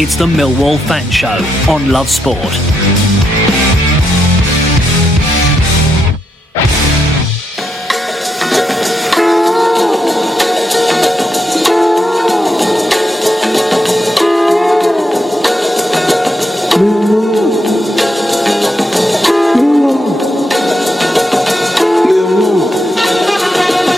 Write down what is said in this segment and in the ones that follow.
It's the Millwall Fan Show on Love Sport.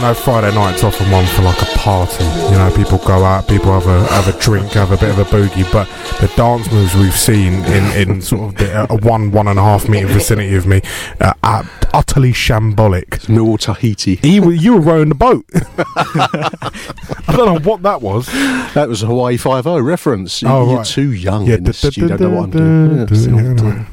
I know Friday night's often one for like a party. You know, people go out, people have a have a drink, have a bit of a boogie. But the dance moves we've seen in, in sort of the, a one one and a half meter vicinity of me uh, are utterly shambolic. Millwall Tahiti. He, you were rowing the boat. I don't know what that was. That was a Hawaii Five O reference. Oh, You're right. too young Yeah, this. da- You don't know what I'm doing. Yeah, Yeah, old, uh, no.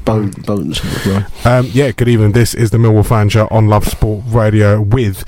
boat, boats. Um, yeah, good evening. This is the Millwall Fan Show on Love Sport Radio with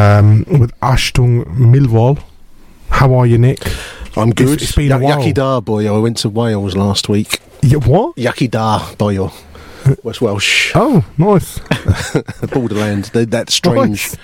um, with Ashton Millwall. How are you, Nick? I'm good. it's been a Ya- while. Yaki Dar boyo. I went to Wales last week. Yeah, what? Yaki Dar boyo. West Welsh. Oh, nice. Borderland. That strange Nice.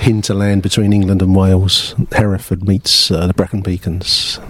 hinterland between England and Wales. Hereford meets uh, the Brecon Beacons.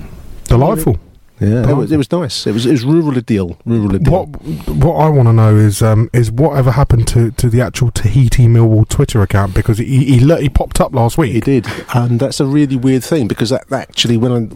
Delightful. Yeah, it was, it was nice. It was it was rural idyll. Rural idyll. What what I want to know is um, is whatever happened to, to the actual Tahiti Millwall Twitter account because he he, he popped up last week. He did, and that's a really weird thing because that actually when I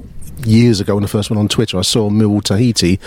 years ago when I first went on Twitter, I saw Mill Tahiti,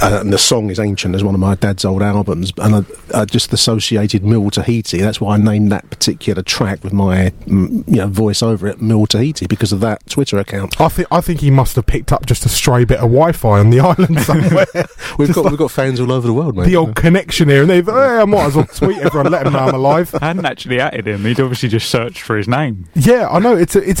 uh, and the song is ancient as one of my dad's old albums, and I, I just associated Mill Tahiti. That's why I named that particular track with my mm, you know voice over it, Mill Tahiti, because of that Twitter account. I think I think he must have picked up just a stray bit of Wi-Fi on the island somewhere. We've Just got like we've got fans all over the world, mate. the old connection here, and they've hey, I might as well tweet everyone, let them know I'm alive. I hadn't actually added him. He'd obviously just searched for his name. Yeah, I know. It's it's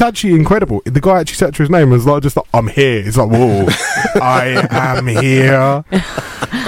actually incredible. The guy actually searched for his name and was like, just like, I'm here. It's like, whoa, I am here.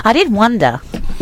I did wonder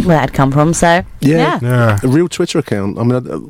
where that'd come from. So Yeah. yeah, Yeah. a real Twitter account. I mean, uh,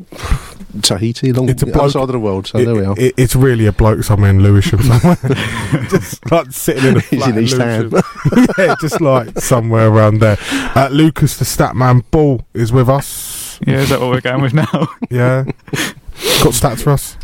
Tahiti, long It's a the other bloke- side of the world. So It- there we are. it- it's really a bloke somewhere in Lewisham somewhere. just like sitting in a He's flat in East Ham. Lewisham. yeah, just like somewhere around there. Uh, Lucas the Statman Bull is with us. Yeah, is that what we're going with now? Yeah. Got stats for us?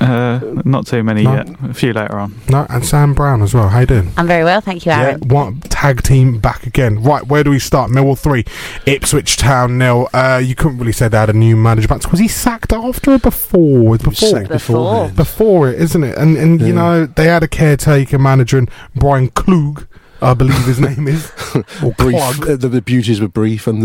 Uh, not too many No. yet. A few later on. No, and Sam Brown as well. How you doing? I'm very well, thank you, Aaron. Yeah, one tag team back again. Right, where do we start? Millwall three, Ipswich Town nil. Uh, you couldn't really say they had a new manager, but was he sacked after or before? Before, sacked Before. before it, isn't it? And and you know they had a caretaker manager, and Bryan Klug, I believe his name is, or brief. Uh, the, the beauties were brief, and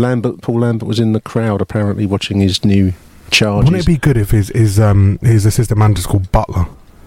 Lambert, Paul Lambert, was in the crowd apparently watching his new charges. Wouldn't it be good if his his um his assistant manager's called Butler?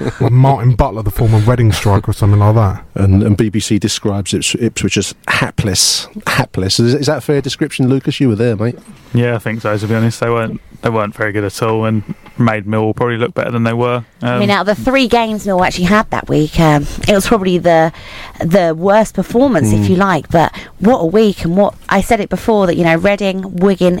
Like Martin Butler, the former Reading striker, or something like that. and, and BBC describes Ips- Ipswich as hapless. Hapless. Is, is that a fair description, Lucas? You were there, mate. Yeah, I think so. To be honest, they weren't they weren't very good at all, and made Mill probably look better than they were. Um, I mean, out of the three games Mill actually had that week, um, it was probably the the worst performance, if you like. But what a week! And what I said it before that you know, Reading, Wigan,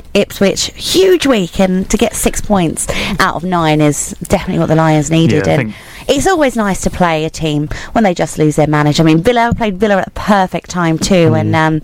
Ipswich, huge week, and to get six points out of nine is definitely what the Lions needed. Yeah, and it's always nice to play a team when they just lose their manager. I mean, Villa played Villa at the perfect time too, and um,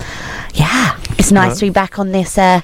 yeah, it's nice Right. to be back on this uh,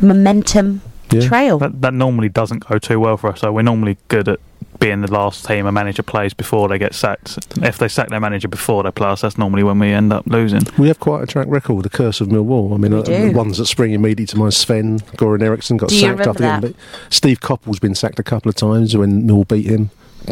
momentum Yeah. trail. that, that normally doesn't go too well for us. So we're normally good at being the last team a manager plays before they get sacked. If they sack their manager before they play us, that's normally when we end up losing. We have quite a track record, the curse of Millwall. I mean, uh, do. the ones that spring immediately to mind, Sven, Goran Eriksson got Do sacked remember after that? him. Steve Coppell's been sacked a couple of times when Mill beat him,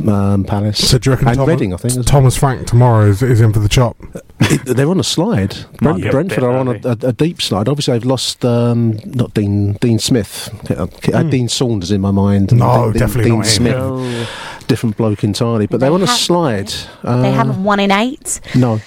um, Palace. So do you reckon and Thomas, Reading, I think. as Thomas Frank tomorrow is, is in for the chop? It- they're on a slide. Might Brent, be a Brentford bit are on a, a, a deep slide. Obviously, they've lost um, not Dean Dean Smith. I had Dean Saunders in my mind. No, Dean, definitely Dean not him. Smith, Oh. different bloke entirely. But They they're on a have- slide. Uh, They haven't won in eight. No.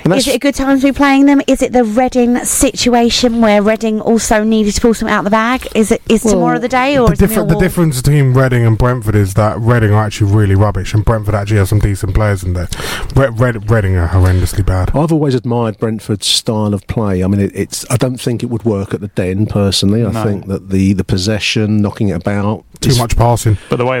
And Is it a good time to be playing them? Is it the Reading situation where Reading also needed to pull something out of the bag? Is it is Well, tomorrow the day or The, is different, the difference between Reading and Brentford is that Reading are actually really rubbish, and Brentford actually have some decent players in there. Red, Red, Reading are horrendously bad. I've always admired Brentford's style of play. I mean, it, it's. I don't think it would work at the Den personally. I No. think that the the possession, knocking it about, Too much passing. But the way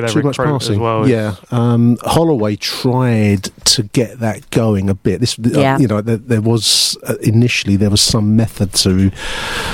they too much passing. as well, yeah, um, Holloway tried to get that going a bit. This, uh, Yeah. you know, there, there was uh, initially there was some method to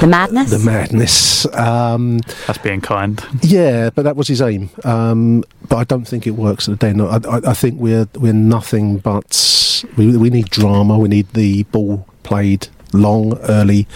the madness? the madness. Um, that's being kind. yeah, but that was his aim. Um, but I don't think it works at the Den. I, I, I think we're we're nothing but we, we need drama. We need the ball played long, early,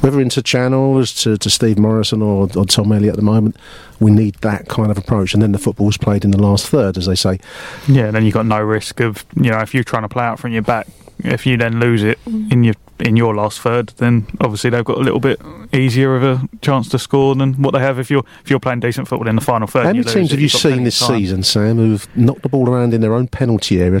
whether into channels to, to Steve Morrison or, or Tom Elliott at the moment. We need that kind of approach, and then the football's played in the last third, as they say. Yeah, then you've got no risk of you know if you're trying to play out from your back, if you then lose it in your in your last third, then obviously they've got a little bit easier of a chance to score than what they have if you're if you're playing decent football in the final third. How many teams have you seen this time. season, Sam, who've knocked the ball around in their own penalty area,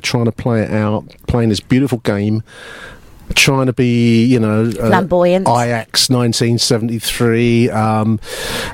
trying to play it out, playing this beautiful game, trying to be, you know, uh, Flamboyant. Ajax 1973, um,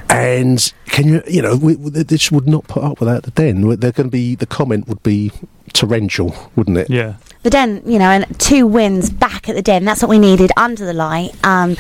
and can you, you know, we, we, this would not put up without the Den. They're going to be the comment would be torrential, wouldn't it? Yeah, the Den, you know, and two wins back at the Den. That's what we needed under the light. Um,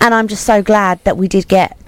and I'm just so glad that we did get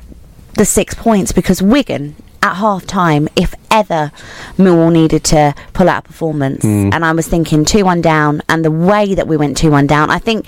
the six points because Wigan at half time, if ever Millwall needed to pull out a performance, and I was thinking 2 1 down, and the way that we went 2 1 down, I think.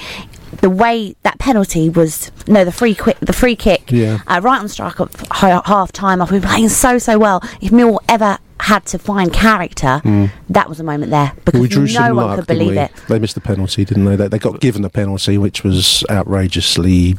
The way that penalty was, no, the free quick, the free kick, Yeah. uh, right on strike ha- half time. I've been playing so so well. If Millwall ever had to find character, that was a moment there because we no one luck, could believe it. They missed the penalty, didn't they? They, they got given a penalty, which was outrageously,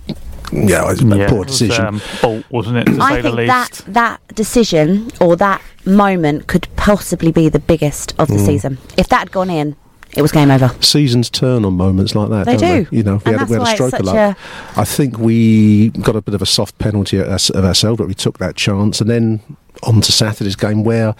yeah, it was a yeah, poor it was, decision. um, bolt, wasn't it? To say I the think least. that that decision or that moment could possibly be the biggest of the Mm. season. If that had gone in, it was game over. seasons turn on moments like that. They don't do. They? You know, we And had, we had a stroke of luck. I think we got a bit of a soft penalty of ourselves, but we took that chance, and then on to Saturday's game where.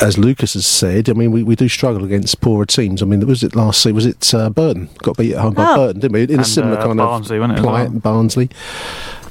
As Lucas has said, I mean, we, we do struggle against poorer teams. I mean, was it last season? Was it uh, Burton? Got beat at home by Oh. Burton, didn't we? In a similar uh, kind Barnsley, of wasn't it, as plight, well? Barnsley.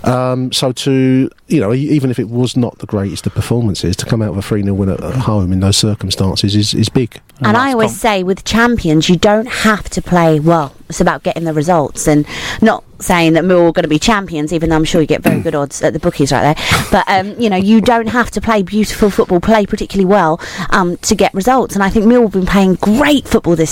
Um, so to you know, e- even if it was not the greatest of performances, to come out with a three 0 win at, at home in those circumstances is, is big. And I always com- say with champions, you don't have to play well. It's about getting the results and not saying that we're all going to be champions, even though I'm sure you get very good odds at the bookies right there. But, um, you know, you don't have to play beautiful football, play particularly well um, to get results. And I think Mill have been playing great football this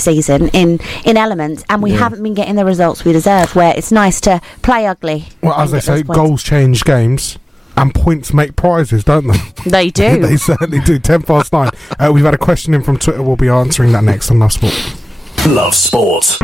season in, in elements, and we haven't been getting the results we deserve, where it's nice to play ugly. Well, as they say, goals change games. And points make prizes, don't they? They do. they certainly do. Ten past nine. Uh, we've had a question in from Twitter. We'll be answering that next on Love Sport. Love Sport.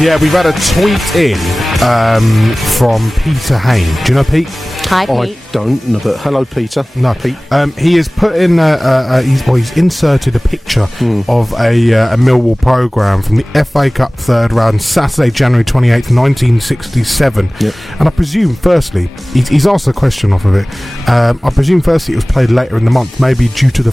Yeah, we've had a tweet in um, from Peter Hain. Do you know Pete? Hi, Pete. I don't know, but hello, Peter. No, Pete. Um, he has put in. Uh, uh, uh, he's, well, he's inserted a picture of a, uh, a Millwall program from the FA Cup third round, Saturday, January twenty eighth, nineteen sixty seven. Yep. And I presume, firstly, he's, he's asked a question off of it. Um, I presume, firstly, it was played later in the month, maybe due to the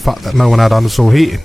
fact that no one had undersoil heating.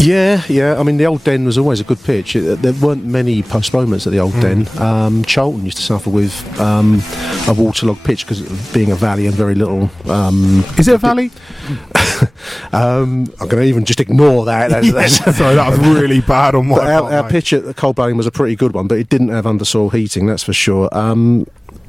Yeah, yeah. I mean, the old Den was always a good pitch. It, there weren't many postponements at the old Den. Um, Charlton used to suffer with um, a waterlogged pitch because being a valley and very little. Um, Is it a valley? um, I'm going to even just ignore that. That's, that's, Sorry, that was really bad on my But our, part, our mate. pitch at Cold Blow Lane was a pretty good one, but it didn't have undersoil heating, that's for sure.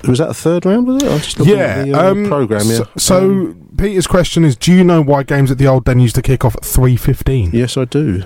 Um, was that a third round, was it? I was just looking Yeah, at the uh, um, programme, yeah. So, so Peter's question is: Do you know why games at the old Den used to kick off at three fifteen? Yes, I do.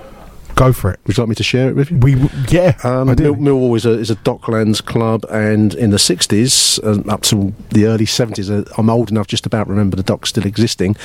Go for it. Would you like me to share it with you? We yeah, Um. Mill- Millwall is a, is a Docklands club, and in the 60s, uh, up to the early 70s, uh, I'm old enough just about remember the Docks still existing.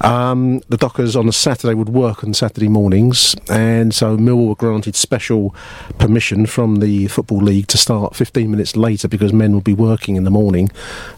Um, the dockers on a Saturday would work on Saturday mornings, and so Millwall were granted special permission from the Football League to start 15 minutes later because men would be working in the morning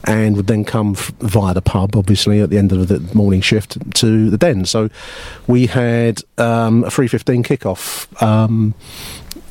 and would then come f- via the pub, obviously, at the end of the morning shift to the den. So we had um, a 3.15 kickoff. Um,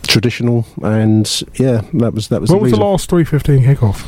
traditional and yeah that was that was When the was the last three fifteen kickoff?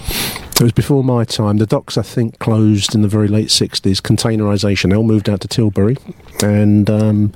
It was before my time. The docks I think closed in the very late 60s containerisation they all moved out to Tilbury and um,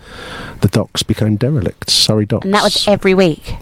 the docks became derelict Surrey docks. And that was every week.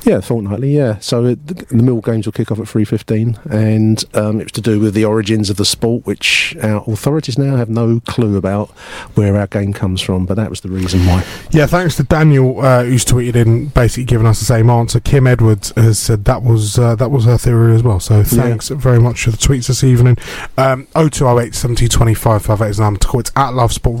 yeah fortnightly yeah. So it, the, the mill games will kick off at 3.15 and um, it was to do with the origins of the sport which our authorities now have no clue about where our game comes from but that was the reason why. Yeah, thanks to Daniel uh, who's tweeted in, basically giving us the same answer. Kim Edwards has said that was uh, that was her theory as well. So thanks very much for the tweets this evening. Um, 0208 70 25 58 is the number to call. It's at Love Sport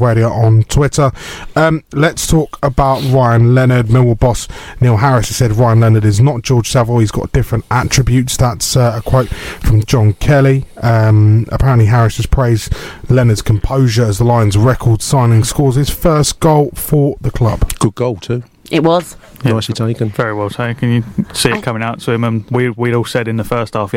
Radio on Twitter. Um, let's talk about Ryan Leonard. Millwall boss Neil Harris has said Ryan Leonard is not George Saville. He's got different attributes. That's uh, a quote from John Kelly. Um, apparently, Harris has praised Leonard's composure as the Lions' record signing scores his first goal for the club. good goal too It was. Yeah. nicely taken Very well taken. You see it coming out to him, and we we'd all said in the first half he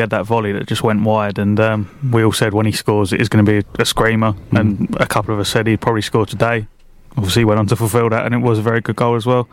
had that volley that just went wide, and um, we all said when he scores it is going to be a screamer, and a couple of us said he'd probably score today. Obviously, he went on to fulfil that, and it was a very good goal as well.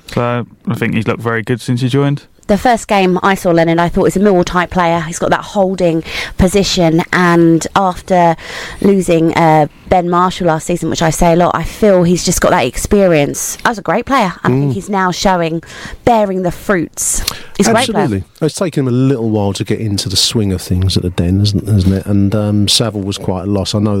So I think he's looked very good since he joined. The first game I saw Leonard, I thought was a Millwall type player. He's got that holding position, and after losing uh, Ben Marshall last season, which I say a lot, I feel he's just got that experience. I was a great player, and I think he's now showing, bearing the fruits. He's a great. Absolutely. It's taken him a little while to get into the swing of things at the Den, isn't, isn't it? And um, Saville was quite a loss. I know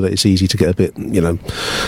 that it's easy to get a bit, you know,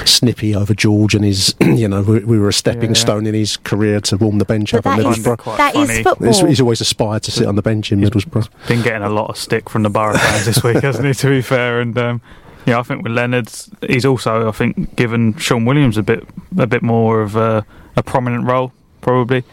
snippy over George and his, you know, we, we were a stepping Yeah. stone in his career to warm the bench But up at that is, Middlesbrough. Quite that is football. He's, he's always aspired to sit on the bench in Middlesbrough. Been getting a lot of stick from the Borough fans this week, hasn't he? To be fair, and um, yeah, I think with Leonard, he's also I think given Shaun Williams a bit a bit more of a, a prominent role probably.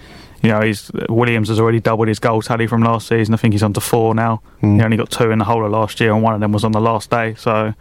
You know, he's Williams has already doubled his goal tally from last season. I think he's on to four now. Mm. He only got two in the whole of last year, and one of them was on the last day. So,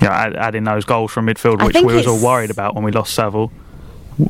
you know, add, adding those goals from midfield, I which we was all worried about when we lost Saville.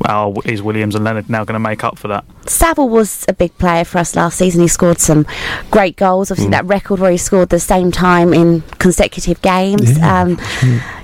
How is Williams and Leonard now going to make up for that? Saville was a big player for us last season. He scored some great goals. Mm. Obviously, that record where he scored the same time in consecutive games. Yeah, um,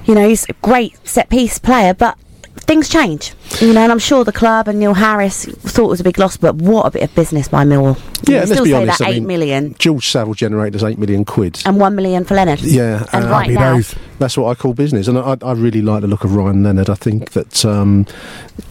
you know, he's a great set piece player, but things change. You know, and I'm sure the club and Neil Harris thought it was a big loss, but what a bit of business by Millwall. You Yeah, know, let's still be say honest, that I eight mean- million George Saville generated us 8 million quid. and one million for Leonard. Yeah, and uh, right Happy now, days. That's what I call business, and I, I really like the look of Ryan Leonard. I think that um,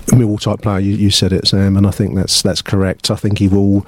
Millwall type player. You, you said it, Sam, and I think that's that's correct. I think he will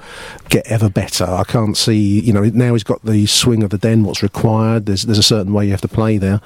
get ever better. I can't see, you know, now he's got the swing of the den. What's required? There's there's a certain way you have to play there.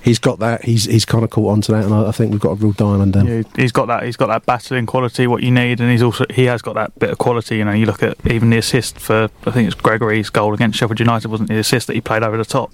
He's got that. He's he's kind of caught on to that, and I, I think we've got a real diamond there. Yeah, he's got that. He's got that battling quality, what you need, and he's also he has got that bit of quality. You know, you look at even the assist for I think it's Gregory's goal against Sheffield United, wasn't the assist that he played over the top?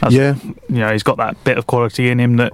That's- Yeah, you know, he's got that bit of quality in him that,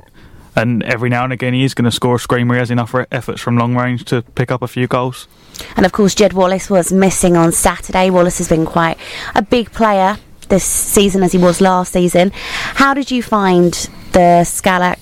and every now and again he is going to score a screamer. He has enough re- efforts from long range to pick up a few goals. And of course, Jed Wallace was missing on Saturday. Wallace has been quite a big player this season as he was last season. How did you find the Skalak,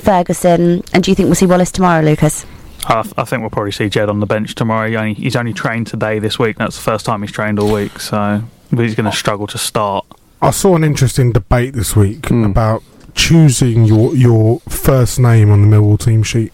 Ferguson, and do you think we'll see Wallace tomorrow, Lucas? I, th- I think we'll probably see Jed on the bench tomorrow. He only, he's only trained today this week. That's the first time he's trained all week, so he's going to oh. struggle to start. I saw an interesting debate this week Hmm. about choosing your your first name on the Millwall team sheet.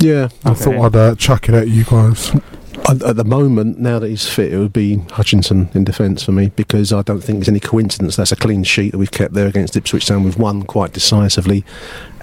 Yeah, I Okay. thought I'd uh, chuck it at you guys. At, at the moment, now that he's fit, it would be Hutchinson in defence for me because I don't think there's any coincidence that's a clean sheet that we've kept there against Ipswich Town. We've won quite decisively,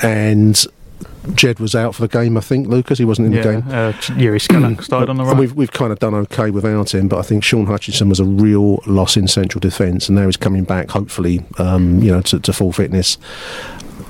and Jed was out for the game. I think Lucas he wasn't in yeah, the game. uh, Yuri Skalak started on the And we've we've kind of done okay without him, but I think Shaun Hutchinson was a real loss in central defence, and now he's coming back, hopefully, um, you know, to, to full fitness.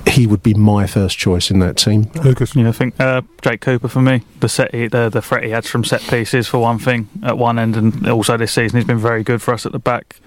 He would be my first choice in that team. Lucas. Yeah, I think uh, Jake Cooper for me. The set, he, the the threat he had from set pieces for one thing at one end, and also this season he's been very good for us at the back.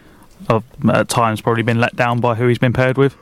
I've at times probably been let down by who he's been paired with.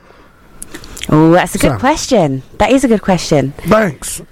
Oh, that's a good Sam. question. That is a good question. Thanks.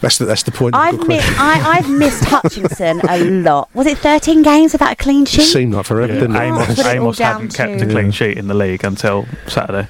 That's the that's the point. of a I've good mi- I, I've missed Hutchinson a lot. Was it 13 games without a clean sheet? It sheet? seemed like forever, didn't it? Amos, Put it all Amos down hadn't kept to- a clean sheet in the league until Saturday.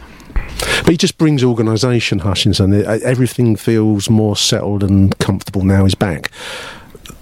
But he just brings organisation, Hutchinson. Everything feels more settled and comfortable now he's back.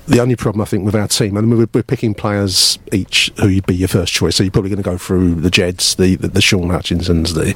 The only problem I think with our team, and we're, we're picking players each who would be your first choice. So you're probably going to go through the Jeds, the the, the Shaun Hutchinsons, the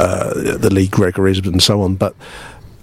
uh, the Lee Gregorys, and so on. But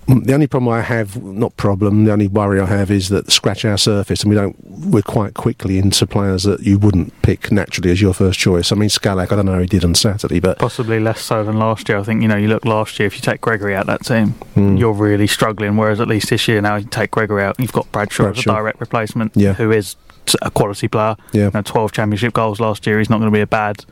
the only problem I have, not problem, the only worry I have is that scratch our surface, and we don't. We're quite quickly into players that you wouldn't pick naturally as your first choice. I mean, Skalak, I don't know how he did on Saturday, but Possibly less so than last year. I think you know you look last year. If you take Gregory out that team, Hmm. you're really struggling. Whereas at least this year now you take Gregory out, you've got Bradshaw, as a direct replacement, Yeah. who is a quality player. yeah. You know, 12 championship goals last year. He's not going to be a bad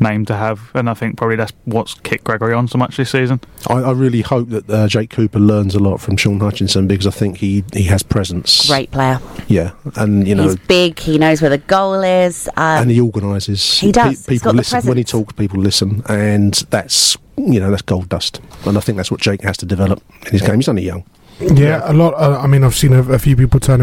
name to have, and I think probably that's what's kicked Gregory on so much this season. I, I really hope that uh, Jake Cooper learns a lot from Shaun Hutchinson because I think he, he has presence. Great player. Yeah, and you know, He's big. He knows where the goal is. Um, and he organises. He does. He's people listen when he talks. People listen, and that's you know that's gold dust. And I think that's what Jake has to develop in his game. He's only young. Yeah, a lot. Uh, I mean, I've seen a, a few people turn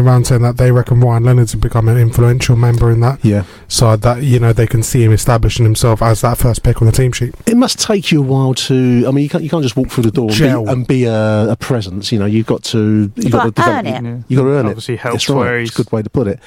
around saying that they reckon Ryan Leonard's have become an influential member in that Yeah, side. That you know they can see him establishing himself as that first pick on the team sheet. it must take you a while to. I mean, you can't you can't just walk through the door and be, and be a, a presence. You know, you've got to you've gotta got to earn it. Yeah. You got to earn it. Obviously it. helps That's right. where It's a he's- good way to put it.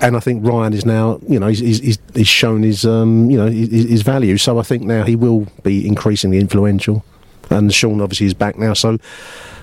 And I think Ryan is now, you know, he's he's, he's, he's shown his, um, you know, his, his value. So I think now he will be increasingly influential. And Sean obviously is back now. So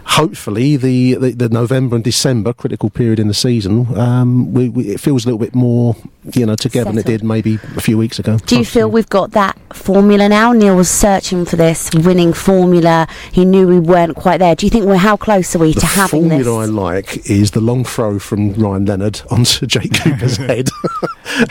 hopefully the, the, the November and December critical period in the season, um, we, we, it feels a little bit more, you know, together than it did maybe a few weeks ago. Do you feel we've got that formula now? Neil was searching for this winning formula. He knew we weren't quite there. Do you think we're how close are we The to having this? formula I like is the long throw from Ryan Leonard onto Jake Cooper's head.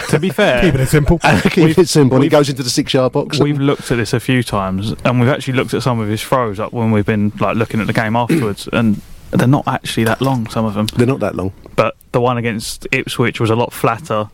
to be fair, Keeping it simple. Keep it simple. He we've- goes into the six yard box. We've looked at this a few times, and we've actually looked at some of his throws up when we've been like looking at the game afterwards, and they're not actually that long. Some of them, They're not that long. but the one against Ipswich was a lot flatter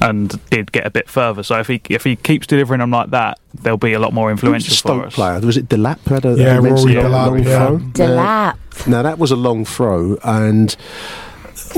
and did get a bit further. So if he if he keeps delivering them like that, they'll be a lot more Who was influential the for us. player? Was it Delap? who Had a, Yeah, a immensely Rory long, Delap, long yeah. throw? Delap. Now that was a long throw, and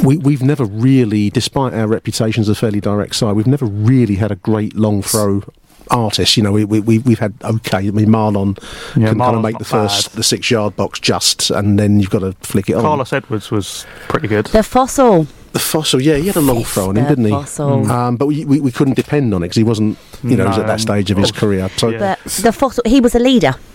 we, we've never really, despite our reputations as a fairly direct side, we've never really had a great long throw artist. You know, we, we, we- we've had okay. I mean, Marlon Yeah, can kind of make the first, bad. the six yard box just, and then you've got to flick it on. Carlos Edwards was pretty good. The fossil. The fossil, yeah, he had a long throw on him, didn't he? Fossil. Um, but we, we, we couldn't depend on it because he wasn't, you know, he was at that stage of his career. So, yeah. But the fossil. He was a leader.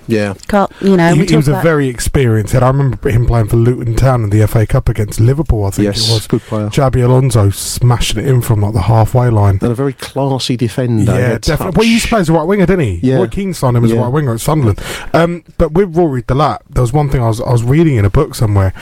yeah. Can't, you know, he, he was a very experienced head. I remember him playing for Luton Town in the FA Cup against Liverpool. I think Yes, it was. good player. Xabi Alonso smashing it in from like the halfway line. And a very classy defender. Yeah, definitely. touch. Well, he used to play as a right winger, didn't he? Yeah. Roy Keane signed him as a right winger at Sunderland. Um, but with Rory Delap, there was one thing I was I was reading in a book somewhere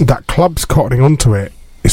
that clubs cottoning onto it.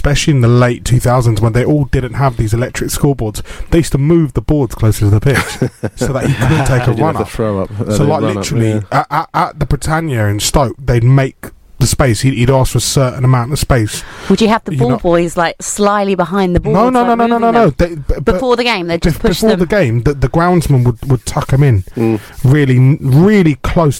Especially in the late 2000s when they all didn't have these electric scoreboards, they used to move the boards closer to the pitch so that he couldn't take a run up. throw up. So, like, run up, literally, yeah. at, at the Britannia in Stoke, they'd make the space. He'd, he'd ask for a certain amount of space. Would you have the ball know- boys like slyly behind the ball? No, no, no, no, no, no, no. They, b- Before the game, they just bef- push before them. the game, the, the groundsman would, would tuck him in Mm. really, really close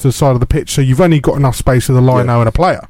to the side of the pitch. So you've only got enough space with a lino Yeah. and a player,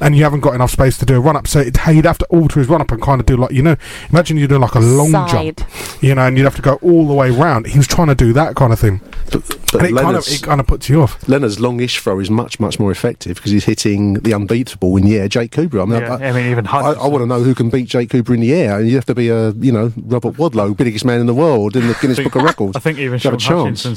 and you haven't got enough space to do a run up. So it, he'd have to alter his run up and kind of do like you know, imagine you do like a long Side. jump, you know, and you'd have to go all the way round. He was trying to do that kind of thing. But But And it kind, of, it kind of puts you off. Leonard's longish throw is much, much more effective because he's hitting the unbeatable in the air, Jake Cooper. I mean, Yeah, I, I mean, even I, I want to know who can beat Jake Cooper in the air. And you have to be a, you know, Robert Wadlow, biggest man in the world in the Guinness Book of Records. I think even to Shaun. Hutchinson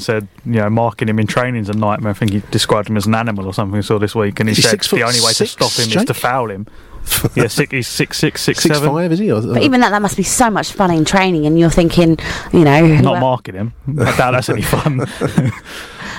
said, you know, marking him in training's a nightmare. I think he described him as an animal or something. I saw this week, and he he said the only way to stop him is to foul him. yeah, six, he's six six six Six seven. five, is he? Or, But even that, that must be so much fun in training, and you're thinking, you know, Not who- marking him. I doubt that's any fun.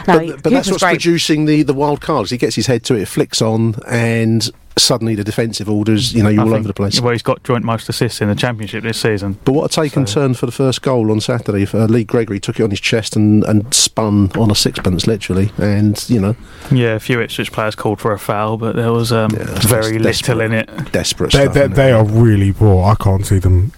No, but, but that's what's great. producing the, the wild cards. He gets his head to it, it flicks on, and suddenly the defensive orders, you know, you're I all over the place. Well, he's got joint most assists in the championship this season. But what a take and turn for the first goal on Saturday. Uh, Lee Gregory took it on his chest and, and spun on a sixpence, literally. And, you know, Yeah, a few Ipswich players called for a foul, but there was um, Yeah, that's very little in desperate. it. desperate They, stuff. they, isn't it? they are really poor. I can't see them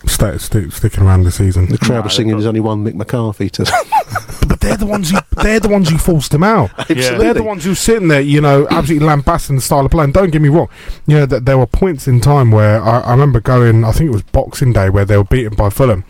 sta sti sticking around this season. the crowd No, was singing, they've there's got- only one Mick McCarthy to. But they're the ones who they're the ones who forced him out. Absolutely. They're the ones who sitting there, you know, absolutely lambasting the style of play. And don't get me wrong, you know, that there were points in time where I, I remember going, I think it was Boxing Day, where they were beaten by Fulham,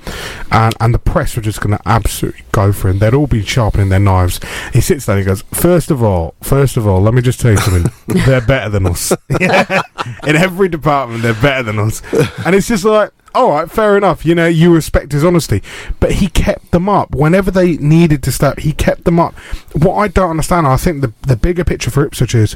and and the press were just going to absolutely go for him. They'd all been sharpening their knives. He sits there and he goes, first of all, first of all, let me just tell you something. they're better than us. in every department, they're better than us. And it's just like. All right, fair enough. You know, you respect his honesty, but he kept them up whenever they needed to start. He kept them up. What I don't understand, I think the the bigger picture for Ipswich is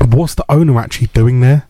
what's the owner actually doing there?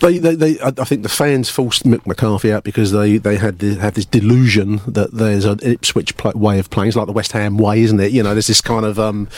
They, they, they, I think the fans forced Mick McCarthy out because they, they had the, had this delusion that there's an Ipswich pl- way of playing. It's like the West Ham way, isn't it? You know, there's this kind of um,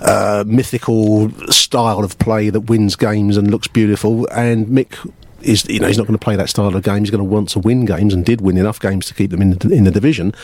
uh, mythical style of play that wins games and looks beautiful. And Mick is, you know, he's not going to play that style of game. He's going to want to win games and did win enough games to keep them in the, in the division.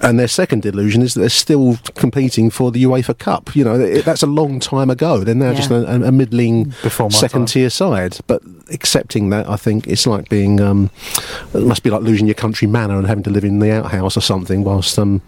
And their second delusion is that they're still competing for the UEFA Cup. You know, that's a long time ago. They're now Yeah. just a, a middling second tier side. But accepting that, I think it's like being, um, it must be like losing your country manor and having to live in the outhouse or something whilst, um,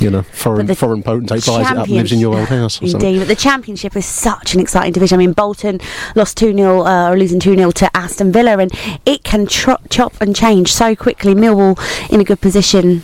you know, foreign foreign potentate buys it up and lives in your old house or something. Indeed, but the Championship is such an exciting division. I mean, Bolton lost 2 0 uh, or losing 2 0 to Aston Villa, and it can tro- chop and change so quickly. Millwall in a good position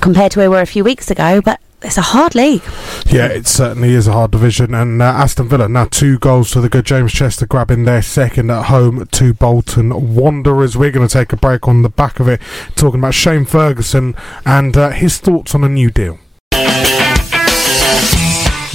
compared to where we were a few weeks ago, but it's a hard league. Yeah, it certainly is a hard division. And uh, Aston Villa now two goals to the good James Chester grabbing their second at home to Bolton Wanderers. We're going to take a break on the back of it, talking about Shane Ferguson and uh, his thoughts on a new deal.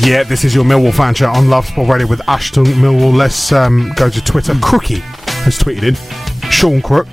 Yeah, this is your Millwall fan chat on Love Sport Radio with Ashton Millwall. Let's um, go to Twitter. Crookie has tweeted in, Sean Crook,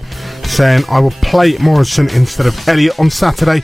saying, I will play Morrison instead of Elliott on Saturday,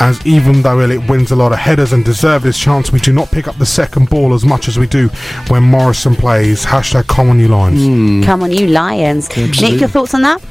as even though Elliott wins a lot of headers and deserves his chance, we do not pick up the second ball as much as we do when Morrison plays. Hashtag common new lines. Come on, you Lions. Nick, your thoughts on that?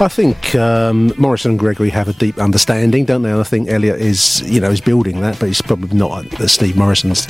I think um, Morrison and Gregory have a deep understanding, don't they? And I think Elliott is, you know, is building that, but he's probably not at Steve Morrison's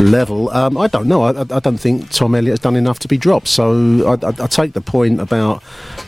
level. Um, I don't know. I, I I don't think Tom Elliott has done enough to be dropped. So I, I, I take the point about,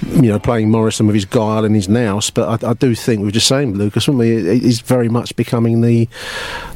you know, playing Morrison with his guile and his nous, but I, I do think we were just saying, Lucas, weren't we? It- He's very much becoming the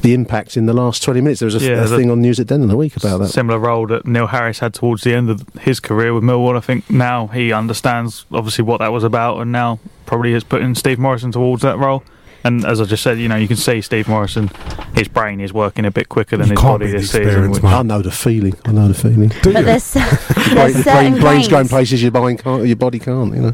the impact in the last 20 minutes. There was a, Yeah, a the- thing on News at Den in the week about that. Similar role that Neil Harris had towards the end of his career with Millwall. I think now he understands obviously what that was about, and now probably is putting Steve Morrison towards that role. And as I just said, you know, you can see Steve Morrison, his brain is working a bit quicker than You his can't body beat the this season. which- I know the feeling. I know the feeling. Do But you? there's, there's Brain, certain brain, brain's going places your, mind can't, your body can't, you know.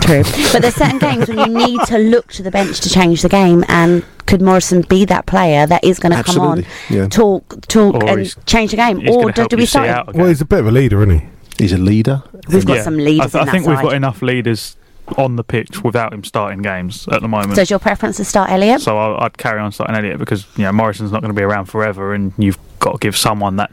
True. But there's certain games when you need to look to the bench to change the game, and could Morrison be that player that is going to come on, yeah. talk, talk, Or and change the game? Or do, do we start? Well, he's a bit of a leader, isn't he? He's a leader. We've got Yeah. some leaders I, th- in I that think we've got enough leaders on the pitch without him starting games at the moment. So is your preference to start Elliott? So I- I'd carry on starting Elliott because you know Morrison's not going to be around forever, and you've got to give someone that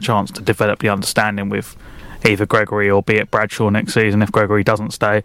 chance to develop the understanding with either Gregory or be it Bradshaw next season. If Gregory doesn't stay,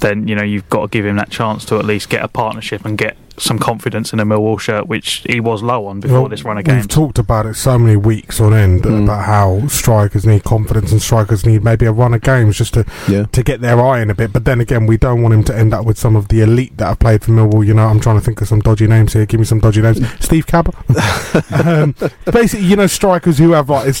then you know you've got to give him that chance to at least get a partnership and get some confidence in a Millwall shirt, which he was low on before Well, this run of games. We've talked about it so many weeks on end Mm. about how strikers need confidence and strikers need maybe a run of games just to Yeah. to get their eye in a bit. But then again, we don't want him to end up with some of the elite that have played for Millwall. You know, I'm trying to think of some dodgy names here. Give me some dodgy names. Steve Cabot. um, basically, you know, strikers who have like it's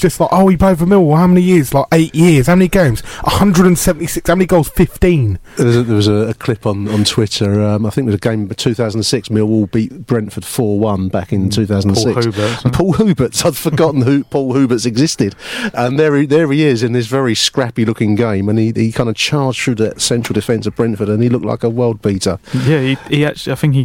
just like, oh, he played for Millwall. How many years? Like eight years. How many games? 176. How many goals? 15. There was a, there was a, a clip on, on Twitter. Um, I think it was a game of 2006 2006, Millwall beat Brentford 4 1 back in 2006. Mm. Paul Huberts, And Paul Huberts, I'd forgotten who Paul Huberts existed. And there he, there he is in this very scrappy looking game, and he, he kind of charged through the central defence of Brentford, and he looked like a world beater. Yeah, he, he actually. I think he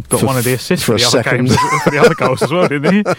got For- one of the assists for for, the other second. games, for the other goals as well, didn't he?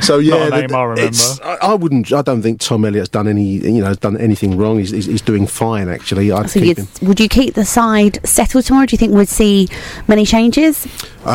So yeah, a the- name I remember. it's- I, I wouldn't. I don't think Tom Elliott's done any. You know, done anything wrong. He's, he's, he's doing fine actually. I'd So keep him. would you keep the side settled tomorrow? Do you think we'd see many changes?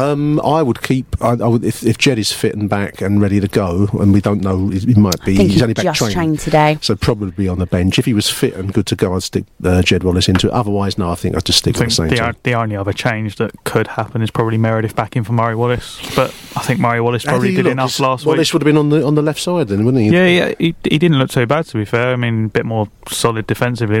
Um, I would keep. I, I would if, if Jed is fit and back and ready to go, and we don't know, he he might be. I think he's he only back just training. trained today. So probably on the bench. If he was fit and good to go, I'd stick uh, Jed Wallace into it. Otherwise, no, I think I'd just stick I with the same the, team. the only other change that could happen is probably Meredith back in for Murray Wallace. But I think Murray Wallace probably did look? enough last well, week. this would have been on the on the left side then, wouldn't he? Yeah, yeah, he, he didn't look too bad to be fair. I mean, a bit more solid defensively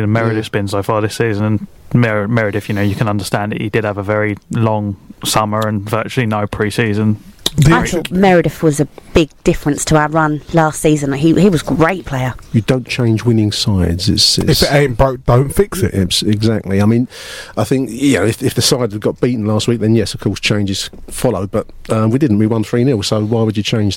than Meredith's been so far this season. And Mer- Meredith, you know, you can understand it. He did have a very long summer and virtually no pre-season. I thought Meredith was a big difference to our run last season. He he was a great player. You don't change winning sides. It's, it's If it ain't broke, don't fix it. It's exactly. I mean, I think you know if, if the side had got beaten last week, then yes, of course, changes followed. But uh, we didn't. We won three 0 So why would you change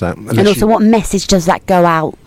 that? and also, you- what message does that go out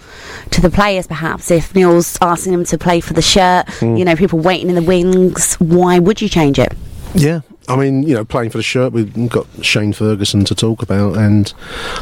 to the players? Perhaps if Neil's asking them to play for the shirt, Hmm. you know, people waiting in the wings. Why would you change it? Yeah, I mean, you know, playing for the shirt, we've got Shane Ferguson to talk about, and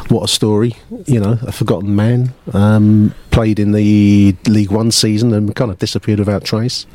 what a story! You know, a forgotten man. Um, played in the League One season and kind of disappeared without trace.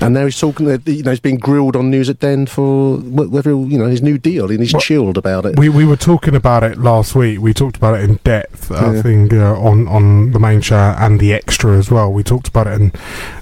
And now he's talking. uh, You know, he's been grilled on News at Den for wh- whether you know his new deal, and he's Well, chilled about it. We we were talking about it last week. We talked about it in depth. I think uh, on on the main show and the extra as well. We talked about it, and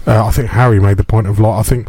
uh, I think Harry made the point of like I think.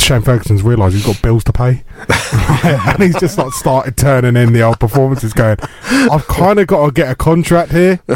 Shane Ferguson's realised he's got bills to pay, and he's just like started turning in the old performances, going, "I've kind of got to get a contract here."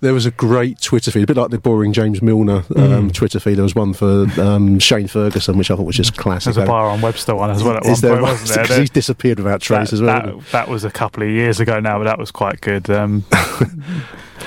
There was a great Twitter feed, a bit like the boring James Milner um, Mm. Twitter feed. There was one for um, Shane Ferguson, which I thought was just classic. There's a bar on Webster one as well at Is one there point, one? wasn't there? He's disappeared without trace that, as well. that, that was a couple of years ago now, but that was quite good. Um,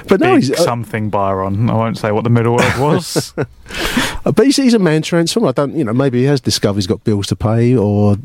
but no, big he's, uh, something Byron. I won't say what the middle word was. uh, but he's, he's a man transformer. I don't, you know, maybe he has discovered he's got bills to pay, or,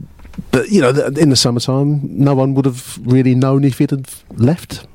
but you know, in the summertime, no one would have really known if he'd have left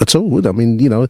at all. Would I mean, you know,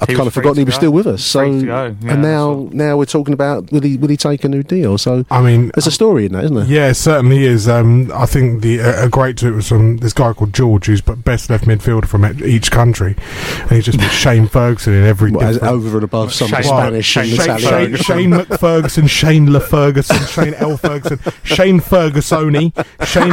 I've kind of free forgotten he was go. still with us. So, Free to go, yeah, and now, that's now we're talking about will he will he take a new deal? So I mean, there's a story in that, isn't there? Yeah, it certainly is. Um, I think the uh, a great to it was from this guy called George, who's b- best left midfielder from e- each country, and he's just put Shane Ferguson in every What, as- different. over and above some Shane- Spanish Shane- Shane- Shane, Shane McFerguson, Shane La Ferguson, Shane L Ferguson, Shane Fergusoni, Shane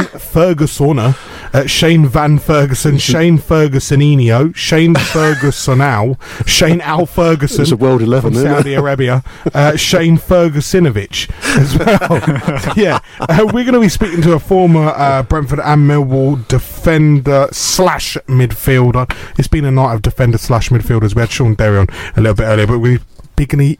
Fergusona, uh, Shane Van Ferguson, Shane Fergusoninho, Shane Fergusonal, Shane Al Ferguson. It's a world eleven, from? Saudi Arabia, uh, Shane Fergusonovich as well. yeah, uh, we're going to be speaking to a former uh, Brentford and Millwall defender slash midfielder. It's been a night of defender slash midfielders. We had Shaun Derry on a little bit earlier, but we. Beginning,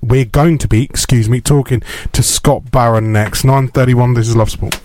we're going to be, excuse me, talking to Scott Barron next. 9.31, this is Love Sport.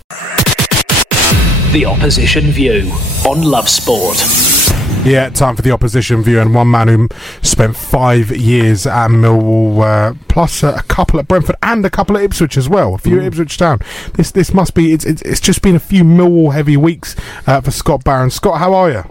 The Opposition View on Love Sport. Yeah, time for the opposition view, and one man who spent five years at Millwall, uh, plus uh, a couple at Brentford and a couple at Ipswich as well. A few at Ipswich Town. This this must be. It's it's, it's just been a few Millwall heavy weeks uh, for Scott Barron. Scott, how are you?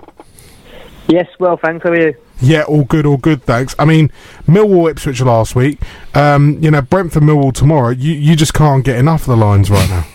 Yes, well, thanks. How are you? Yeah, all good, all good. Thanks. I mean, Millwall Ipswich last week. Um, you know, Brentford Millwall tomorrow. You you just can't get enough of the lines right now.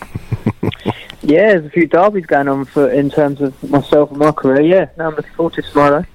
Yeah, there's a few derbies going on for in terms of myself and my career. Yeah, no, I'm looking forward to tomorrow.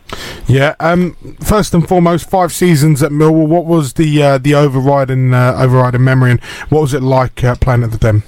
Yeah. Um. First and foremost, five seasons at Millwall. What was the uh, the overriding uh, overriding memory, and what was it like uh, playing at the Den?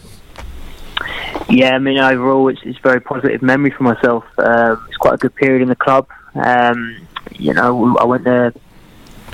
Yeah, I mean, overall, it's, it's a very positive memory for myself. Um, it's quite a good period in the club. Um, you know, I went there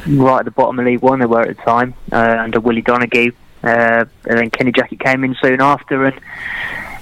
right at the bottom of League One. They were at the time uh, under Willie Donachie, uh, and then Kenny Jackett came in soon after, and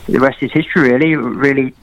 the rest is history. Really, really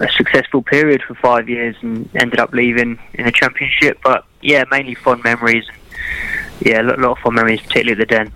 a successful period for five years, and ended up leaving in the Championship. But yeah, mainly fond memories. Yeah, a lot, lot of fond memories, particularly at the Den.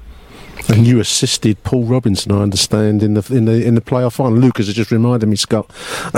And you assisted Paul Robinson, I understand, in the in the in the playoff final. Lucas has just reminded me, Scott,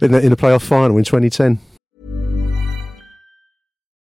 in the in the playoff final in 2010.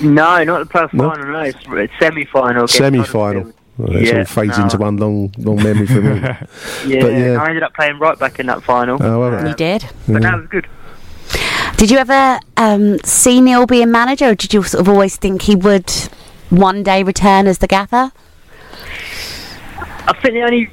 No, not the playoff No? final. No, it's, it's semi-final. against Semi-final. Well, it Yeah, all fades no. into one long, long memory for me. Yeah, But yeah. I ended up playing right back in that final. Oh, well, You did. But that was good. Did you ever um, see Neil being manager, or did you sort of always think he would one day return as the gaffer? I think the only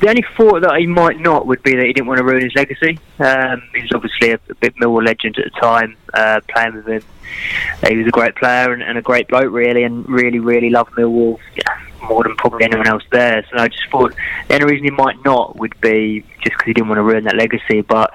the only thought that he might not would be that he didn't want to ruin his legacy. Um, he was obviously a, a bit Millwall legend at the time, uh, playing with him. He was a great player and, and a great bloke, really, and really, really loved Millwall yeah, more than probably anyone else there. So I just thought the only reason he might not would be just because he didn't want to ruin that legacy. But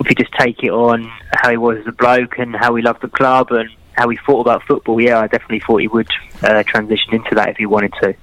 if you just take it on how he was as a bloke and how he loved the club and how he thought about football, yeah, I definitely thought he would uh, transition into that if he wanted to.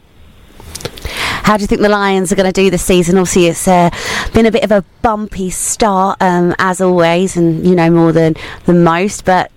How do you think the Lions are going to do this season? Obviously, it's uh, been a bit of a bumpy start, um, as always, and you know more than than most. But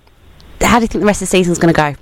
how do you think the rest of the season is going to go?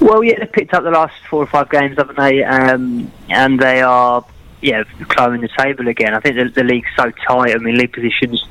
Well, yeah, they've picked up the last four or five games, haven't they? Um, and they are, yeah, climbing the table again. I think the, the league's so tight. I mean, league positions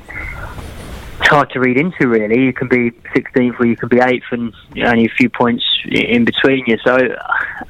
hard to read into. Really, you can be 16th or you can be 8th, and only a few points in between you. So,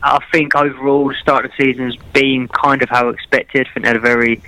I think overall, the start of the season has been kind of how expected. I think they had a very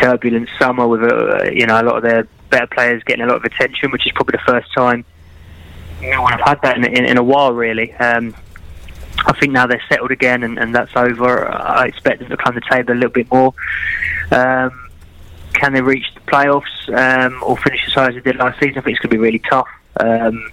turbulent summer with, uh, you know, a lot of their better players getting a lot of attention, which is probably the first time no one have had that in, in, in a while, really. Um, I think now they're settled again and, and that's over. I expect them to climb the table a little bit more. Um, can they reach the playoffs um, or finish the as they did last season? I think it's going to be really tough. Um,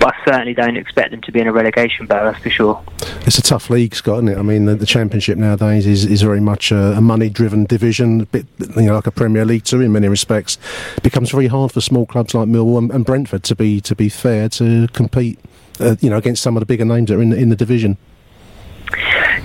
but I certainly don't expect them to be in a relegation battle, that's for sure. It's a tough league, Scott, isn't it? I mean, the, the Championship nowadays is, is very much a, a money-driven division, a bit you know, like a Premier League too in many respects. It becomes very hard for small clubs like Millwall and, and Brentford to be to be fair to compete, uh, you know, against some of the bigger names that are in in the division.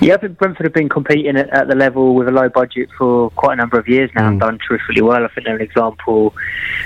Yeah, I think Brentford have been competing at, at the level with a low budget for quite a number of years now and done terrifically well. I think they're an example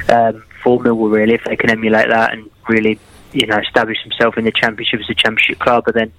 um, for Millwall, really, if they can emulate that and really, you know, establish themselves in the Championship as a Championship club, but then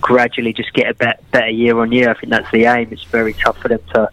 gradually just get a bet, better year on year. I think that's the aim. It's very tough for them to,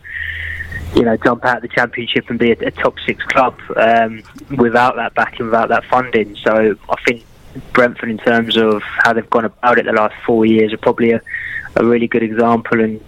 you know, jump out of the Championship and be a, a top six club um, without that backing, without that funding. So I think Brentford, in terms of how they've gone about it the last four years, are probably a, a really good example and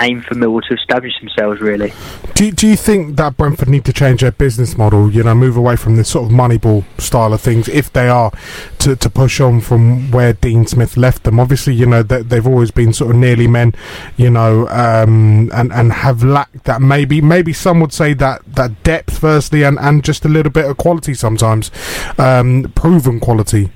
aim for Millwall to establish themselves, really. Do, do you think that Brentford need to change their business model? You know, move away from this sort of Moneyball style of things if they are to, to push on from where Dean Smith left them. Obviously, you know that they've always been sort of nearly men, you know, um, and and have lacked that. Maybe maybe some would say that that depth firstly, and, and just a little bit of quality sometimes, um, proven quality.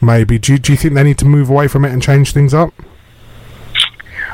Maybe. Do you, do you think they need to move away from it and change things up?